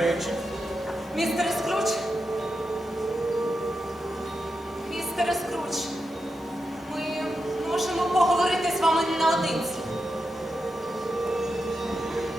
речі. Містер Скруч. Містер Скруч. Ми можемо поговорити з вами наодинці.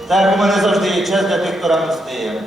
Так у мене завжди є час для тих, хто рано стає.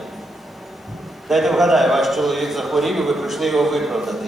Дайте вгадаю, ваш чоловік захворів і ви прийшли його виправдати.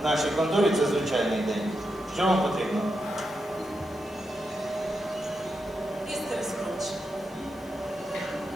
В нашій конторі це звичайний день. Що вам потрібно? Містере Скруч,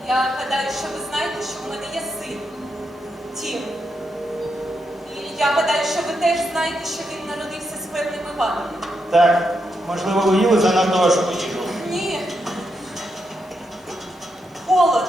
я гадаю, що ви знаєте, що в мене є син. Тім. І я гадаю, що ви теж знаєте, що він народився з певними вадами. Так, можливо, ви їли занадто вашу їжу. Ні. Холод.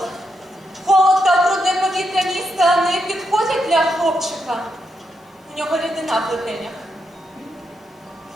Холод та брудне повітря міста не підходять для хлопчика. У нього рідина в легенях.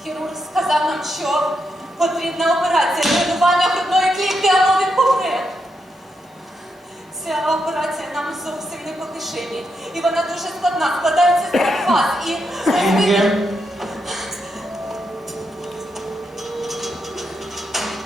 Хірург сказав нам, що потрібна операція тренування грудної клітки, або він помре. Ця операція нам зовсім не по кишені. І вона дуже складна, складається з трьох фаз. І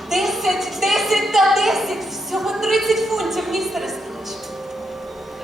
Десять, десять та десять, всього 30 фунтів, містере Скруч.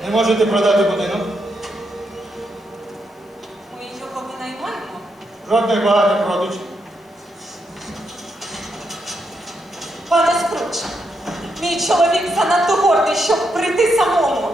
не можете продати будинок? Жодних багатих продажів. Пане Скруч, мій чоловік занадто гордий, щоб прийти самому.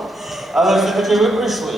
Але все-таки ви прийшли.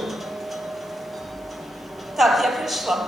Так, я прийшла.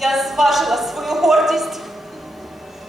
Я зважила свою гордість,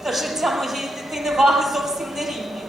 та життя моєї дитини ваги зовсім не рівні.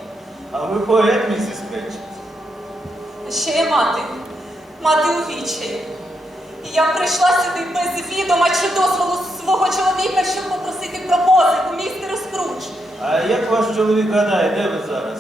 А ви поет, місіс Кречет. Ще є мати, мати у вічі. Я прийшла сюди без відома чи дозволу свого чоловіка, щоб попросити про містер Скруч. А як ваш чоловік гадає, де ви зараз?